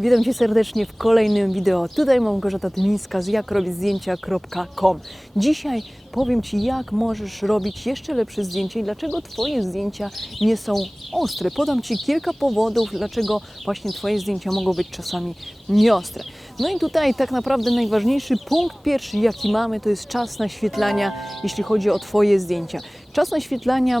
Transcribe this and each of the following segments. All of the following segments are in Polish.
Witam Cię serdecznie w kolejnym wideo. Tutaj Małgorzata Tymińska z jakrobizdjęcia.com. Dzisiaj powiem Ci, jak możesz robić jeszcze lepsze zdjęcia i dlaczego Twoje zdjęcia nie są ostre. Podam Ci kilka powodów, dlaczego właśnie Twoje zdjęcia mogą być czasami nieostre. No i tutaj tak naprawdę najważniejszy punkt pierwszy, jaki mamy, to jest czas naświetlania, jeśli chodzi o Twoje zdjęcia. Czas naświetlania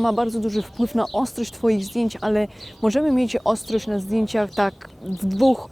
ma bardzo duży wpływ na ostrość Twoich zdjęć, ale możemy mieć ostrość na zdjęciach tak w dwóch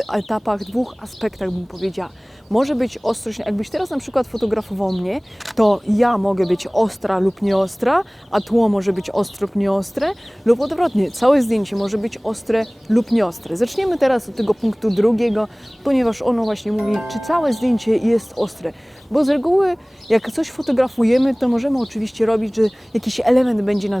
etapach, dwóch aspektach bym powiedziała. Może być ostrość, jakbyś teraz na przykład fotografował mnie, to ja mogę być ostra lub nieostra, a tło może być ostre lub nieostre, lub odwrotnie, całe zdjęcie może być ostre lub nieostre. Zaczniemy teraz od tego punktu drugiego, ponieważ ono właśnie mówi, czy całe zdjęcie jest ostre. Bo z reguły, jak coś fotografujemy, to możemy oczywiście robić, że jakiś element będzie na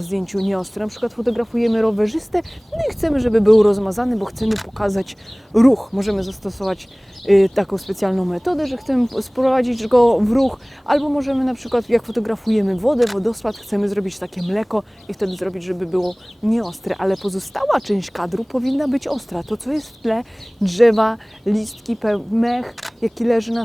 zdjęciu nieostry. Na przykład fotografujemy rowerzystę, no i chcemy, żeby był rozmazany, bo chcemy pokazać ruch. Możemy zastosować y, taką specjalną metodę, że chcemy sprowadzić go w ruch, albo możemy na przykład, jak fotografujemy wodę, wodospad, chcemy zrobić takie mleko i wtedy zrobić, żeby było nieostre, ale pozostała część kadru powinna być ostra. To, co jest w tle, drzewa, listki, mech, jaki leży na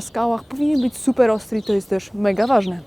skałach, powinien być super ostry i to jest też mega ważne.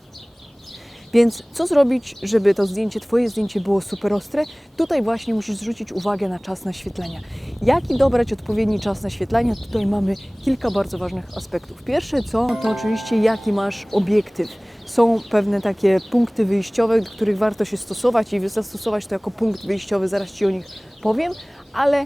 Więc co zrobić, żeby to zdjęcie, Twoje zdjęcie było super ostre? Tutaj właśnie musisz zwrócić uwagę na czas naświetlenia. Jaki dobrać odpowiedni czas naświetlania? Tutaj mamy kilka bardzo ważnych aspektów. Pierwsze co, to oczywiście jaki masz obiektyw. Są pewne takie punkty wyjściowe, do których warto się stosować i zastosować to jako punkt wyjściowy, zaraz Ci o nich powiem, ale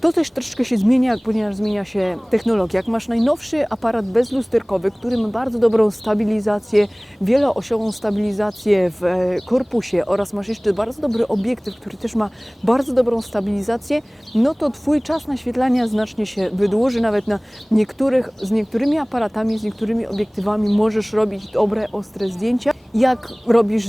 to też troszeczkę się zmienia, ponieważ zmienia się technologia. Jak masz najnowszy aparat bezlusterkowy, który ma bardzo dobrą stabilizację, wieloosiową stabilizację w e, korpusie oraz masz jeszcze bardzo dobry obiektyw, który też ma bardzo dobrą stabilizację, no to Twój czas naświetlania znacznie się wydłuży. Nawet na niektórych, z niektórymi aparatami, z niektórymi obiektywami możesz robić dobre, ostre zdjęcia, jak robisz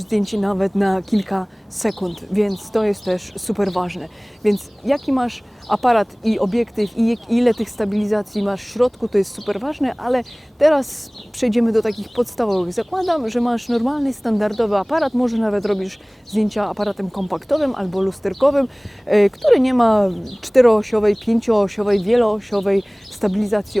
zdjęcie nawet na kilka sekund, więc to jest też super ważne. Więc jaki masz aparat i obiektyw i ile tych stabilizacji masz w środku, to jest super ważne, ale teraz przejdziemy do takich podstawowych. Zakładam, że masz normalny, standardowy aparat, może nawet robisz zdjęcia aparatem kompaktowym albo lusterkowym, e, który nie ma czteroosiowej, pięcioosiowej, wieloosiowej stabilizacji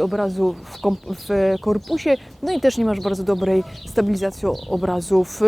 obrazu w, w korpusie, no i też nie masz bardzo dobrej stabilizacji obrazu w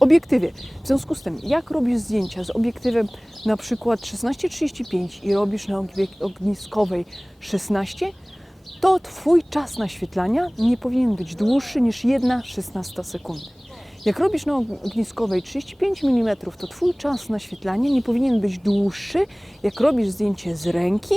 obiektywie. W związku z tym, jak robisz zdjęcia z obiektywem na przykład 16-35 i robisz na ogniskowej 16, to Twój czas naświetlania nie powinien być dłuższy niż 1 16 sekundy. Jak robisz na ogniskowej 35 mm, to Twój czas naświetlania nie powinien być dłuższy, jak robisz zdjęcie z ręki,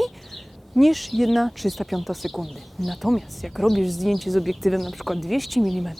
niż 1 305 sekundy. Natomiast jak robisz zdjęcie z obiektywem na przykład 200 mm,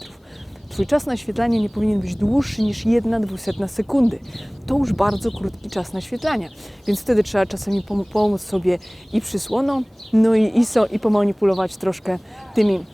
Twój czas naświetlania nie powinien być dłuższy niż 1 200 sekundy. To już bardzo krótki czas naświetlania, więc wtedy trzeba czasami pom- pomóc sobie i przysłoną, no i ISO i pomanipulować troszkę tymi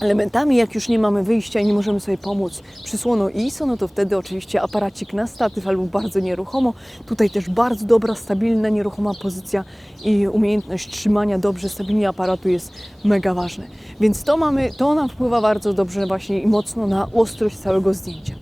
elementami. Jak już nie mamy wyjścia i nie możemy sobie pomóc przysłoną ISO, no to wtedy oczywiście aparacik na statyw albo bardzo nieruchomo. Tutaj też bardzo dobra, stabilna, nieruchoma pozycja i umiejętność trzymania dobrze, stabilnie aparatu jest mega ważne. Więc to mamy, to nam wpływa bardzo dobrze właśnie i mocno na ostrość całego zdjęcia.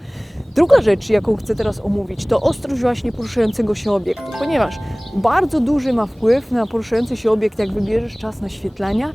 Druga rzecz, jaką chcę teraz omówić, to ostrość właśnie poruszającego się obiektu, ponieważ bardzo duży ma wpływ na poruszający się obiekt, jak wybierzesz czas naświetlania,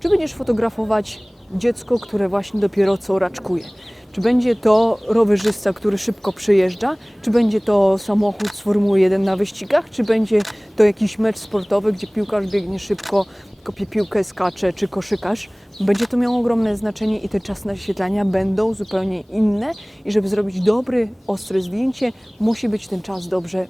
czy będziesz fotografować dziecko, które właśnie dopiero co raczkuje. Czy będzie to rowerzysta, który szybko przyjeżdża, czy będzie to samochód z Formuły 1 na wyścigach, czy będzie to jakiś mecz sportowy, gdzie piłkarz biegnie szybko, kopie piłkę, skacze, czy koszykarz. Będzie to miało ogromne znaczenie i te czasy naświetlania będą zupełnie inne i żeby zrobić dobre, ostre zdjęcie, musi być ten czas dobrze,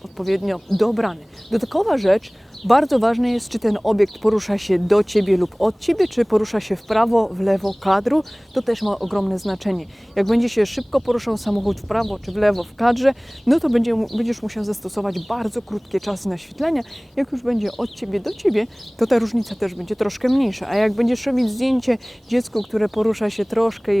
odpowiednio dobrany. Dodatkowa rzecz, bardzo ważne jest, czy ten obiekt porusza się do Ciebie lub od Ciebie, czy porusza się w prawo, w lewo kadru. To też ma ogromne znaczenie. Jak będzie się szybko poruszał samochód w prawo czy w lewo w kadrze, no to będzie, będziesz musiał zastosować bardzo krótkie czasy naświetlenia. Jak już będzie od Ciebie do Ciebie, to ta różnica też będzie troszkę mniejsza. A jak będziesz robić zdjęcie dziecku, które porusza się troszkę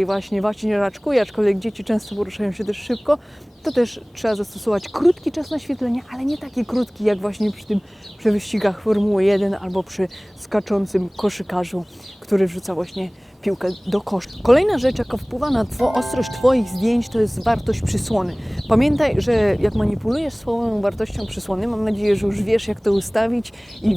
i właśnie właśnie raczkuje, aczkolwiek dzieci często poruszają się też szybko, to też trzeba zastosować krótki czas naświetlenia, ale nie taki krótki jak właśnie przy tym przy wyścigach Formuły 1 albo przy skaczącym koszykarzu, który wrzuca właśnie piłkę do kosza. Kolejna rzecz, jaka wpływa na two, ostrość Twoich zdjęć, to jest wartość przysłony. Pamiętaj, że jak manipulujesz swoją wartością przysłony, mam nadzieję, że już wiesz, jak to ustawić i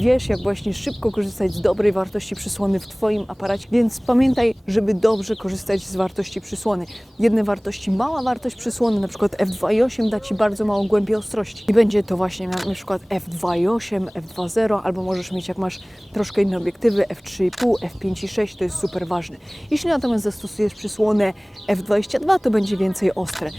wiesz, jak właśnie szybko korzystać z dobrej wartości przysłony w Twoim aparacie, więc pamiętaj, żeby dobrze korzystać z wartości przysłony. Jedne wartości, mała wartość przysłony, na przykład f2.8 da Ci bardzo małą głębię ostrości i będzie to właśnie na na przykład f2.8, f2.0 albo możesz mieć, jak masz troszkę inne obiektywy, f3.5, f5.6, to jest super ważne. Jeśli natomiast zastosujesz przysłonę f22, to będzie więcej ostre.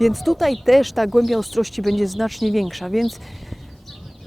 Więc tutaj też ta głębia ostrości będzie znacznie większa, więc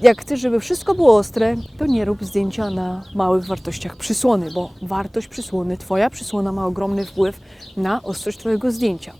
jak chcesz, żeby wszystko było ostre, to nie rób zdjęcia na małych wartościach przysłony, bo wartość przysłony, Twoja przysłona ma ogromny wpływ na ostrość Twojego zdjęcia.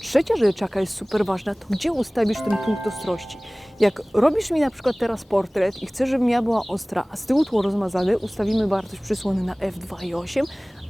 Trzecia rzecz, jaka jest super ważna, to gdzie ustawisz ten punkt ostrości. Jak robisz mi na przykład teraz portret i chcesz, żebym ja była ostra, a z tyłu tło rozmazane, ustawimy wartość przysłony na f2.8,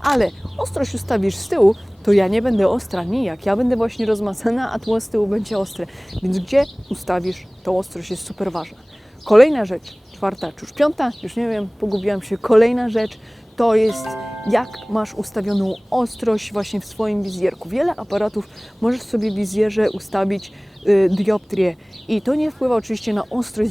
ale ostrość ustawisz z tyłu, to ja nie będę ostra nijak. Ja będę właśnie rozmazana, a tło z tyłu będzie ostre. Więc gdzie ustawisz tą ostrość jest super ważna. Kolejna rzecz, czwarta czy już piąta, już nie wiem, pogubiłam się. Kolejna rzecz to jest jak masz ustawioną ostrość właśnie w swoim wizjerku. Wiele aparatów możesz sobie w wizjerze ustawić y, dioptrię i to nie wpływa oczywiście na ostrość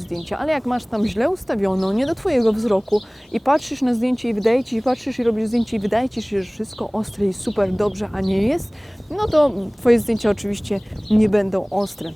zdjęcia, ale jak masz tam źle ustawioną, nie do Twojego wzroku i patrzysz na zdjęcie i wydaje Ci, patrzysz i robisz zdjęcie i wydaje Ci się, że wszystko ostre i super dobrze, a nie jest, no to Twoje zdjęcia oczywiście nie będą ostre.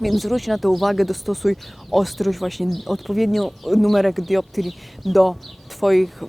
Więc zwróć na to uwagę, dostosuj ostrość, właśnie odpowiednią numerek dioptrii do Twoich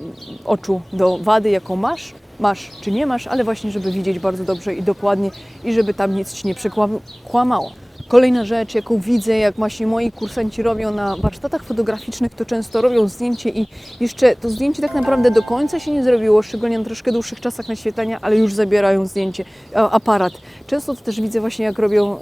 oczu, do wady, jaką masz. Masz czy nie masz, ale właśnie, żeby widzieć bardzo dobrze i dokładnie i żeby tam nic Ci nie przekłamało. Kolejna rzecz, jaką widzę, jak właśnie moi kursanci robią na warsztatach fotograficznych, to często robią zdjęcie i jeszcze to zdjęcie tak naprawdę do końca się nie zrobiło, szczególnie na troszkę dłuższych czasach naświetlania, ale już zabierają zdjęcie, aparat. Często to też widzę właśnie, jak robią y,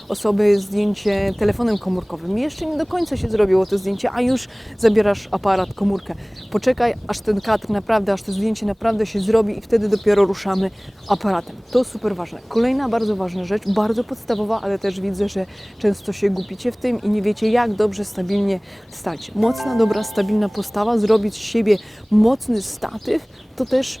osoby zdjęcie telefonem komórkowym. Jeszcze nie do końca się zrobiło to zdjęcie, a już zabierasz aparat, komórkę. Poczekaj, aż ten kadr naprawdę, aż to zdjęcie naprawdę się zrobi i wtedy dopiero ruszamy aparatem. To super ważne. Kolejna bardzo ważna rzecz, bardzo podstawowa, ale też widzę, że często się gubicie w tym i nie wiecie, jak dobrze, stabilnie stać. Mocna, dobra, stabilna postawa, zrobić z siebie mocny statyw, to też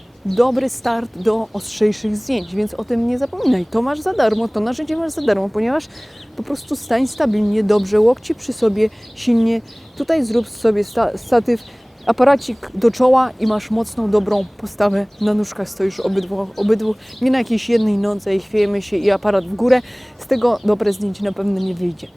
dobry start do ostrzejszych zdjęć, więc o tym nie zapominaj. To masz za darmo, to narzędzie masz za darmo, ponieważ po prostu stań stabilnie, dobrze, łokci przy sobie, silnie. Tutaj zrób sobie sta- statyw, aparacik do czoła i masz mocną, dobrą postawę. Na nóżkach stoisz obydwu, obydwu nie na jakiejś jednej nodze i chwiejemy się i aparat w górę. Z tego dobre zdjęcie na pewno nie wyjdzie.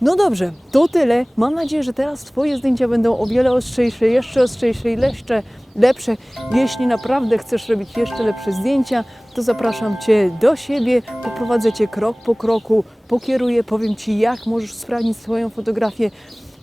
No dobrze, to tyle. Mam nadzieję, że teraz Twoje zdjęcia będą o wiele ostrzejsze, jeszcze ostrzejsze i jeszcze lepsze. Jeśli naprawdę chcesz robić jeszcze lepsze zdjęcia, to zapraszam Cię do siebie, poprowadzę Cię krok po kroku, pokieruję, powiem Ci, jak możesz sprawdzić swoją fotografię.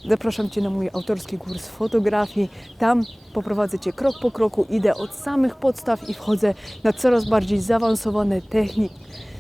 Zapraszam Cię na mój autorski kurs fotografii. Tam poprowadzę Cię krok po kroku, idę od samych podstaw i wchodzę na coraz bardziej zaawansowane techniki.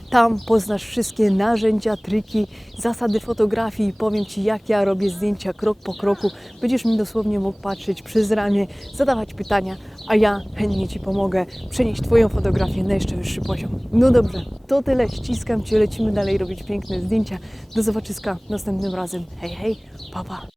Tam poznasz wszystkie narzędzia, triki, zasady fotografii i powiem Ci, jak ja robię zdjęcia krok po kroku. Będziesz mi dosłownie mógł patrzeć przez ramię, zadawać pytania, a ja chętnie Ci pomogę przenieść Twoją fotografię na jeszcze wyższy poziom. No dobrze, to tyle. Ściskam Cię, lecimy dalej robić piękne zdjęcia. Do zobaczyska następnym razem. Hej, hej, pa, pa.